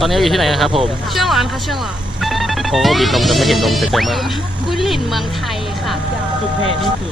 ตอนนี้อยู่ที่ไหนนะครับผมเชื่องหลานค่ะเชื่องหลานโอ้บิดนมแต่ไม่เห็นนมเสียใจมากกุ้ยหลินเมืองไทยค่ะ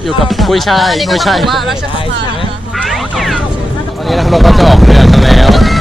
อยู่กับกุ้ยช่ายอันนี้กุ้ยก็ช่ายถือว่าราชพัฒน์นะคะตอนนี้นะครับเราก็จะออกเรือกันแล้ว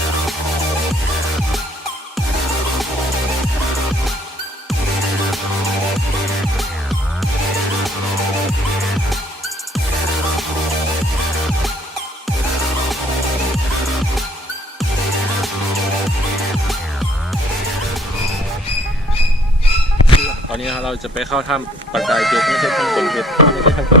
นนี้นะครับเราจะไปเข้าถ้ำปัจจัยเพชรไม่ใช่ถ้ำเป็นเพชรไม่ใช่ถ้ำเป็น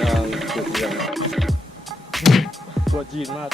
กำลังถูกเรือตัวจีนมาก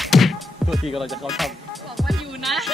ตัวจีนกำลังจะเข้าถ้ำบอกว่าอยู่นะเ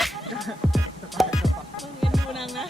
รียนดูนางนะ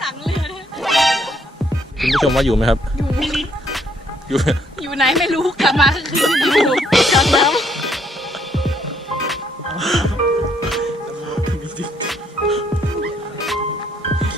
จังเรือเนี่ยคุณผู้ชมว่าอยู่ไหมครับ อยู่ อยู่ อยู่ไหนไม่รู้กลับมาก็คืออยู่กลางน้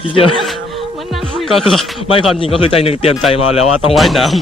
คิดเยอะำเหมันนั่งคุยก็คือไม่ความจริงก็คือใจหนึ่งเตรียมใจมาแล้วว่าต้องว่ายน้ำ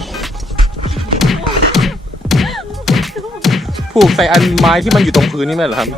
ผูกใส่อันไม้ที่มันอยู่ตรงพื้นนี่ไหมเหรอครับ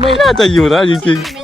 ไม่น่าจะอยู่นะจริงไ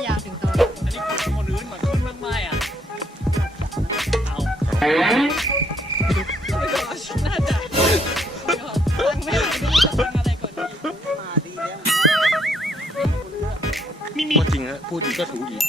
พูดอีกก็ถูกอีก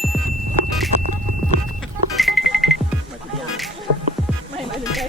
ไม่หมายถึงใจ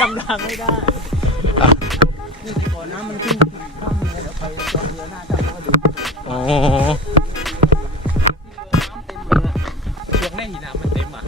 จำทางไม่ได้นี่แต่ก่อนน้ำมันขึ้นข้ามเดี๋ยวไปจอดเรือหน้าจำก็ดูอ๋อช่วงแรกหินน้ำมันเต็มอะ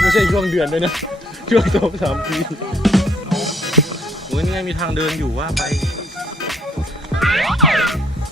ไม่ใช่ช่วงเดือนด้วยนะช่วงสองสามปีโอ้ยนี่ไงมีทางเดินอยู่ว่าไป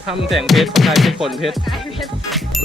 ทำแต่งเพชรกายเป็นขนเพชร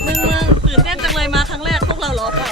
มึงมึงตื่นเต้นจังเลยมาครั้งแรกพวกเราล้อเปล่า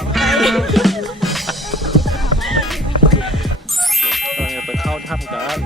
เราจะไปเข้าถ้ำกัน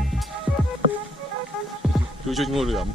ดูชุดงูเหลือม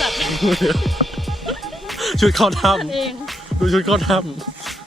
สัตว์งูเหลือมชุดเข้าถ้เองำดูชุดเข้าถ้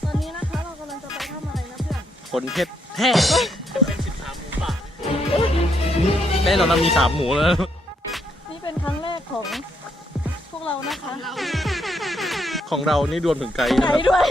ตอนนี้นะคะเรากำลังจะไปทำอะไรนะเพื่อนำขนเพชรแท้แน่นอนเรามีสามหมูแล้ว ของพวกเรานะคะของเรานี่รวมถึงไกด์ไหนนะครับ ด้วย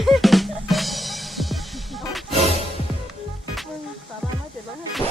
มึงสาบานว่าเจ็ดร้อยห้าสิบ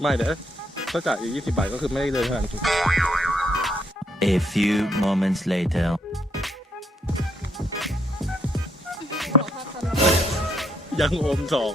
ไม่เดี๋ยวถ้าจ่ายอีกยี่สิบบาทก็คือไม่ได้เดินทาง A few moments later. ยังโอมสอง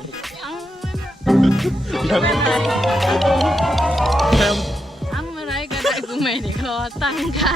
ยังไม่ได้ยังแค่ทำอะไรก็ ได้กูไม่ได้ขอตั้งใคร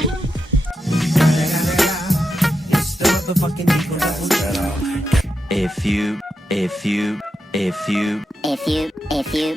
A few, a few, a few, A few, a few,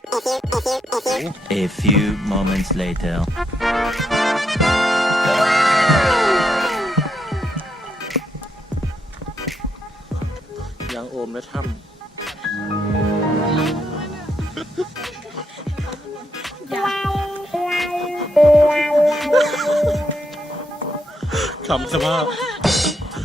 a few moments later. ยังโอมและถ้ำ คำสภาพ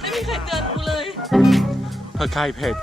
ไม่มีใครเตือนกูเลยถ้าใครเพจ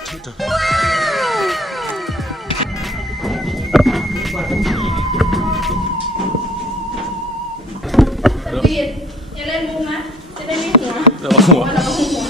บีดอย่าเล่นมุมนะ จะได้ไม่หัวแล้วหัวเราต้องหัว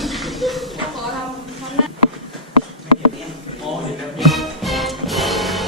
ขอทำทำหน้า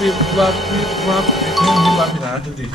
วิบวับวิบวับวิบวับพี่นะดูดิ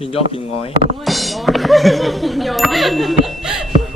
หินยอกหินง้อยโอ้ยย้อนย้อน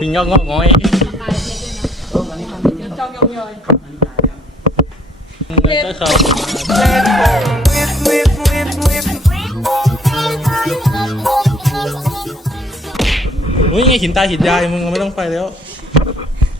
หินยอกงอกง้อยจองยองยอยได้ครับอุ้ยไงหินตาหินยายมึงไม่ต้องไปแล้ว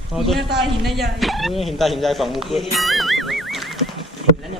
เอาตัวแม่ตายหินนายายนี่หินตาหินยายฝังมุกด้วยแล้วเนี่ยผมมา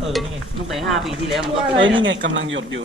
เออ นี่ไง ตั้งแต่ห้าปีที่แล้วมันก็เอ้ยนี่ไงกำลังหยดอยู่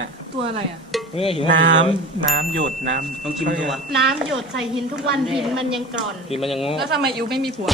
นะตัวอะไรอะนี่ไงหินน้ำน้ำหยดน้ำต้องชิมดูอะน้ำหยดใส่หินทุกวันหินมันยังกร่อนหินมันยังงอกแล้วทำไมอิวไม่มีผัว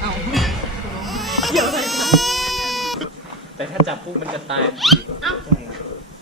เอากี่ยวอะไรกันแต่ถ้าจับปุ๊บมันจะตาย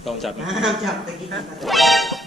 ลองจับไหมน้ำจับตะกี้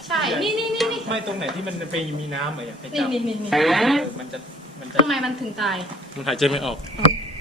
ใช่ นี่นี่นี่นี่ไม่ตรงไหนที่มันไปมีน้ำอะอยากไปนี่จับนี่นี่นี่เออมันจะมันจะทำไมมันถึงตาย มันหายใจไม่ออก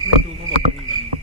ไม่ดูเขาบอกว่ามันเนี่ย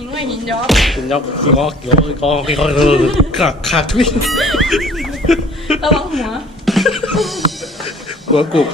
หิงไงหินยอบกินยอกกินงอกกินงอกกินงอกกินงอกเออขาดขาดทุยระวังหัว หัวกุบ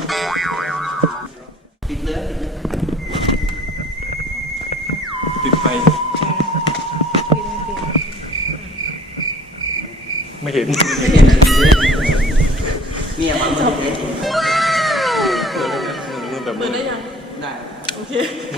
เค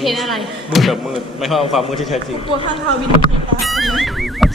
เห็นอะไร มืดแบบมืด ไม่เข้าความมืดที่แท้จริง กลัวข้างคาววินผีตา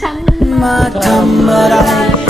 ฉันมาทำอะไร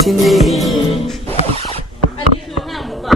ที่นี่อันนี้คือห้าหมูป่า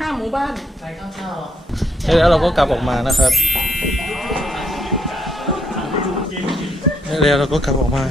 ห้าหมู่บ้านแล้วเราก็กลับออกมานะครับแล้วเราก็กลับออกมา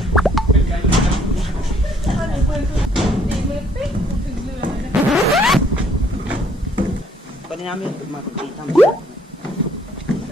ตอนนี้น้ำมันมาถึงตีถ้ำ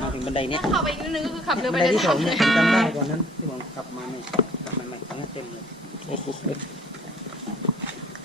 มาถึงบันไดเนี้ยถ้าเข้าไปอีกนิดนึงก็คือขับเรือบัไปนไดในที่สองถ้ำเลเนี่ยยจำได้ก่อนนั้นที่ผมขับมาเนี่ยขับมาใหม่ตอนนั้นเต็มเลยโอ้โห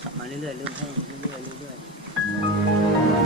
ขับมาเรื่อยๆเรื่อยๆเรื่อยๆเรื่อย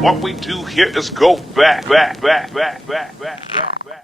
What we do here is go back, back, back, back, back, back, back, back.